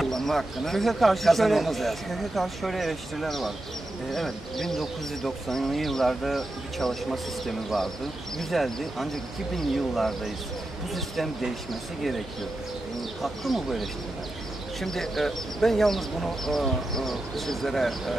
kullanma hakkını Köke karşı şöyle, kazanmamız lazım. köke karşı şöyle eleştiriler var. Ee, evet, 1990'lı yıllarda bir çalışma sistemi vardı. Güzeldi ancak 2000 yıllardayız. Bu sistem değişmesi gerekiyor. Ee, haklı mı bu eleştiriler? Şimdi e, ben yalnız bunu e, e, sizlere e,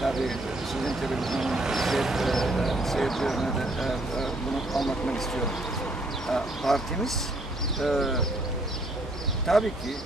tabii sizin televizyon seyir- e, seyircilerine de e, e, bunu anlatmak istiyorum. E, partimiz e, tabii ki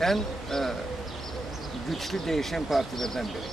en e, güçlü değişen partilerden biri.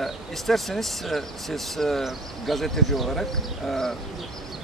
E, isterseniz e, siz e, gazeteci olarak e,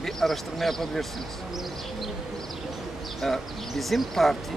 bir araştırma yapabilirsiniz. E, bizim parti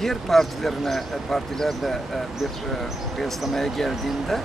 diğer partilerine e, partilerle e, bir e, geldiğinde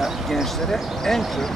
e, gençlere en çok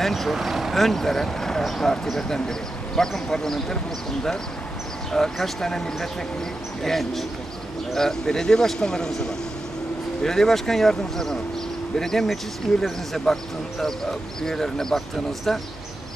en çok ön veren e, partilerden biri. Bakın parlamenter grubunda e, kaç tane milletvekili genç. E, belediye başkanlarımıza bak. Belediye başkan yardımcılarına bak. Belediye meclis üyelerinize baktığın, e, üyelerine baktığınızda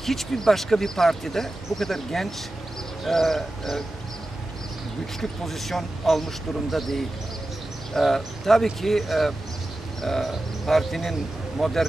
hiçbir başka bir partide bu kadar genç güçlü pozisyon almış durumda değil. Tabii ki partinin modern,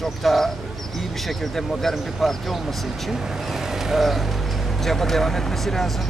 çok daha iyi bir şekilde modern bir parti olması için e, devam etmesi lazım.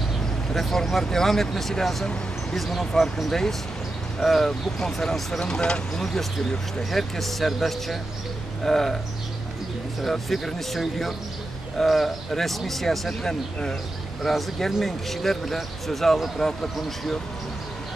Reformlar devam etmesi lazım. Biz bunun farkındayız. E, bu konferansların da bunu gösteriyor işte. Herkes serbestçe e, e, fikrini söylüyor. Resmi siyasetle e, razı gelmeyen kişiler bile söze alıp rahatla konuşuyor.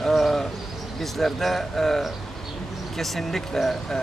E, bizler de e, kesinlikle e,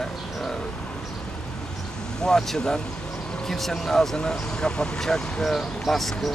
bu açıdan kimsenin ağzını kapatacak e, baskı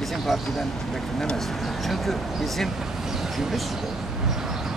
bizim partiden beklenemez. Çünkü bizim gücümüz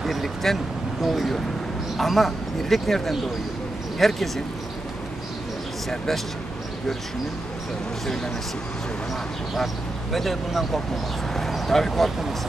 birlikten doğuyor. Ama birlik nereden doğuyor? Herkesin serbestçe görüşünün söylemesi, söyleme hakkı var. Ve de bundan korkmaması. Tabii korkmaması.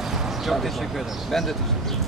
Çok Tabii teşekkür ederim. Ben de teşekkür ederim.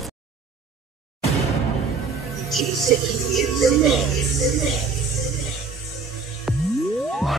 G6 in the mix.